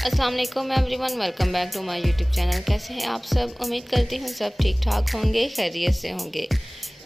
अस्सलाम वालेकुम everyone welcome back to my YouTube channel कैसे हैं आप सब? उम्मीद करती हूँ सब ठीक ठाक होंगे, खैरियत से होंगे।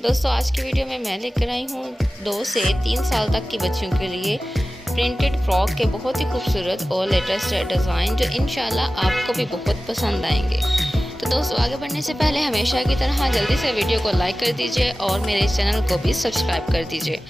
दोस्तों, आज की वीडियो में मैं लेकर आई हूँ दो से तीन साल तक की बच्चियों के लिए प्रिंटेड फ्रॉक के बहुत ही खूबसूरत और लेटेस्ट डिज़ाइन जो इन आपको भी बहुत पसंद आएँगे। तो दोस्तों, आगे बढ़ने से पहले हमेशा की तरह जल्दी से वीडियो को लाइक कर दीजिए और मेरे चैनल को भी सब्सक्राइब कर दीजिए।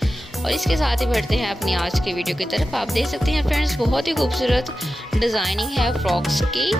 और इसके साथ ही बढ़ते हैं अपनी आज की वीडियो की तरफ़। आप देख सकते हैं फ्रेंड्स, बहुत ही खूबसूरत डिज़ाइनिंग है फ्रॉक्स की।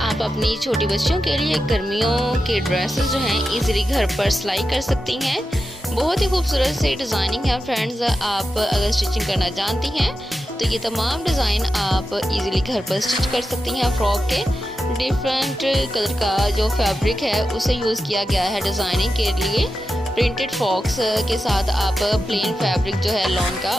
आप अपनी छोटी बच्चियों के लिए गर्मियों के ड्रेसेस जो हैं इजीली घर पर सिलाई कर सकती हैं। बहुत ही खूबसूरत सी डिज़ाइनिंग है फ्रेंड्स, आप अगर स्टिचिंग करना जानती हैं तो ये तमाम डिज़ाइन आप इजीली घर पर स्टिच कर सकती हैं फ्रॉक के। डिफरेंट कलर का जो फैब्रिक है, उसे यूज़ किया गया है डिज़ाइनिंग के लिए। प्रिंटेड फ्रॉक्स के साथ आप प्लेन फैब्रिक जो है लॉन का,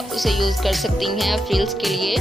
उसे यूज़ कर सकती हैं फ्रिल्स के लिए।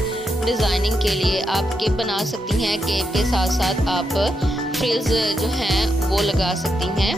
डिज़ाइनिंग के लिए आप केप बना सकती हैं केप के साथ साथ आप फ्रिल्स जो हैं, वो लगा सकती हैं।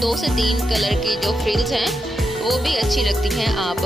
दो से तीन कलर की जो फ्रिल्स हैं, वो भी अच्छी लगती हैं। आप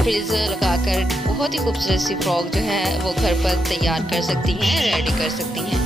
फ्रिल्स लगाकर बहुत ही खूबसूरत सी फ्रॉक जो है, वो घर पर तैयार कर सकती हैं रेडी कर सकती हैं।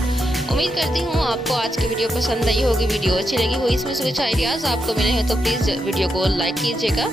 उम्मीद करती हूँ आपको आज की वीडियो पसंद आई होगी। वीडियो अच्छी लगी हो, इसमें से कुछ आइडियाज़ आपको मिले हैं तो प्लीज़ वीडियो को लाइक कीजिएगा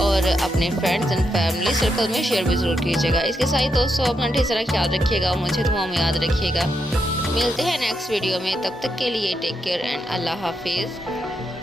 और अपने फ्रेंड्स एंड फैमिली सर्कल में शेयर भी ज़रूर कीजिएगा। इसके साथ ही दोस्तों, अपना ढेर सारा ख्याल रखिएगा मुझे दुआ में याद रखिएगा। मिलते हैं नेक्स्ट वीडियो में, तब तक के लिए टेक केयर एंड अल्लाह हाफिज़